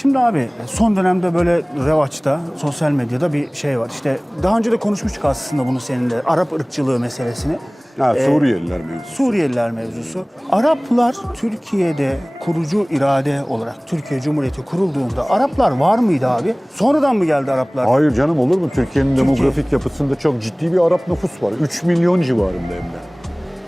Şimdi abi son dönemde böyle revaçta sosyal medyada bir şey var. İşte daha önce de konuşmuştuk aslında bunu seninle. Arap ırkçılığı meselesini. Ha, Ee, Suriyeliler mevzusu. Suriyeliler mevzusu. Araplar Türkiye'de kurucu irade olarak Türkiye Cumhuriyeti kurulduğunda Araplar var mıydı abi? Sonradan mı geldi Araplar? Hayır canım olur mu? Türkiye'nin demografik yapısında çok ciddi bir Arap nüfus var. 3 milyon civarında hem de.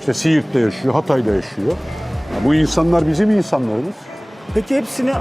İşte Siirt'te yaşıyor, Hatay'da yaşıyor. Ya bu insanlar bizim insanlarımız. Peki hepsini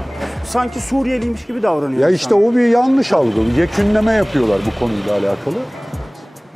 sanki Suriyeliymiş gibi davranıyor. Ya işte o bir yanlış algı. Yekünleme yapıyorlar bu konuyla alakalı.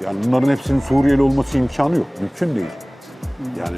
Yani bunların hepsinin Suriyeli olması imkanı yok. Mümkün değil. Yani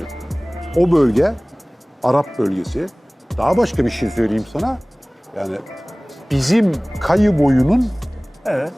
o bölge, Arap bölgesi. Daha başka bir şey söyleyeyim sana. Yani bizim kayı boyunun Evet.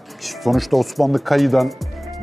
sonuçta Osmanlı kayıdan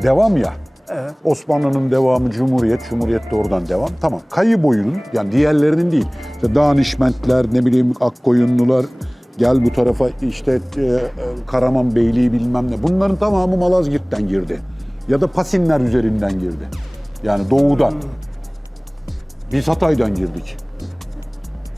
devam ya. Evet. Osmanlı'nın devamı Cumhuriyet, Cumhuriyet de oradan devam. Tamam. Kayı boyunun yani diğerlerinin değil. İşte Danişmentler, ne bileyim Akkoyunlular, gel bu tarafa işte e, e, Karaman Beyliği bilmem ne. Bunların tamamı Malazgirt'ten girdi. Ya da Pasinler üzerinden girdi. Yani doğudan. Biz Hatay'dan girdik.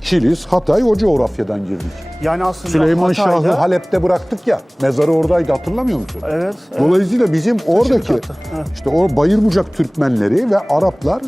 Kilis, Hatay o coğrafyadan girdik. Yani aslında Süleyman Şah'ı Hatay'da- Halep'te bıraktık ya. Mezarı oradaydı hatırlamıyor musun? Evet. evet. Dolayısıyla bizim oradaki evet. işte o Bayırbucak Türkmenleri ve Araplar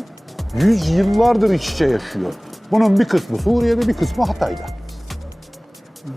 yüz yıllardır iç içe yaşıyor. Bunun bir kısmı Suriye'de bir kısmı Hatay'da.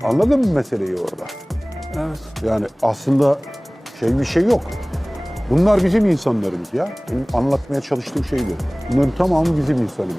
Anladın mı meseleyi orada? Evet. Yani aslında şey bir şey yok. Bunlar bizim insanlarımız ya. Benim anlatmaya çalıştığım şey bu. Bunların tamamı bizim insanımız.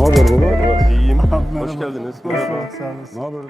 Ne haber baba? İyiyim. Merhaba. Hoş geldiniz. Hoş Merhaba. bulduk, sağ olasın. Ne haber?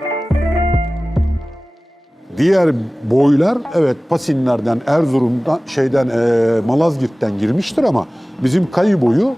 Diğer boylar evet Pasinler'den, Erzurum'dan, şeyden e, Malazgirt'ten girmiştir ama bizim kayı boyu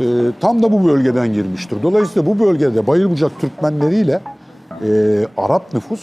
e, tam da bu bölgeden girmiştir. Dolayısıyla bu bölgede Bayırbucak Türkmenleriyle e, Arap nüfus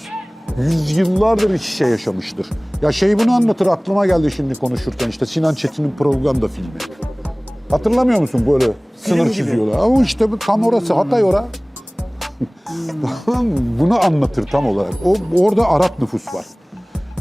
yüzyıllardır iç içe yaşamıştır. Ya şey bunu anlatır aklıma geldi şimdi konuşurken işte Sinan Çetin'in propaganda filmi. Hatırlamıyor musun böyle sınır gibi. çiziyorlar. Ama işte bu tam orası Hatay ora. Bunu anlatır tam olarak. O orada Arap nüfus var.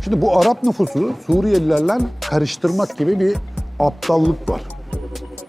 Şimdi bu Arap nüfusu Suriyelilerle karıştırmak gibi bir aptallık var.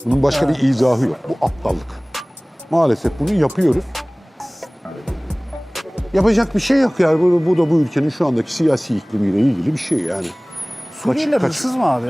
Bunun başka bir izahı yok. Bu aptallık. Maalesef bunu yapıyoruz. Yapacak bir şey yok yani. Bu, bu da bu ülkenin şu andaki siyasi iklimiyle ilgili bir şey yani. Suriyeliler kaç- hırsız mı abi?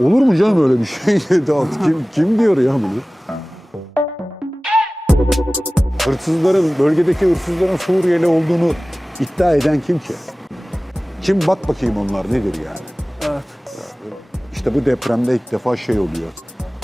Olur mu canım öyle bir şey? kim, kim diyor ya bunu? Hırsızların, bölgedeki hırsızların Suriyeli olduğunu iddia eden kim ki? Kim bak bakayım onlar nedir yani? Evet. İşte bu depremde ilk defa şey oluyor.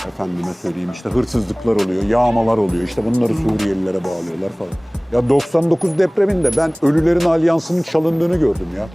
Efendime söyleyeyim işte hırsızlıklar oluyor, yağmalar oluyor. İşte bunları Suriyelilere bağlıyorlar falan. Ya 99 depreminde ben ölülerin alyansının çalındığını gördüm ya.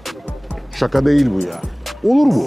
Şaka değil bu ya. Olur bu.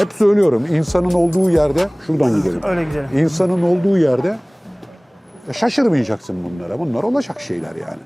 Hep söylüyorum insanın olduğu yerde, şuradan gidelim. Öyle gidelim. İnsanın olduğu yerde şaşırmayacaksın bunlara. Bunlar olacak şeyler yani.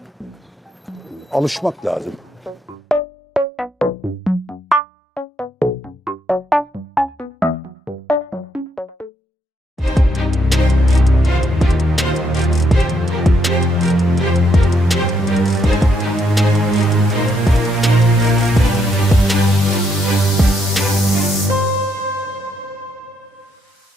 Alışmak lazım.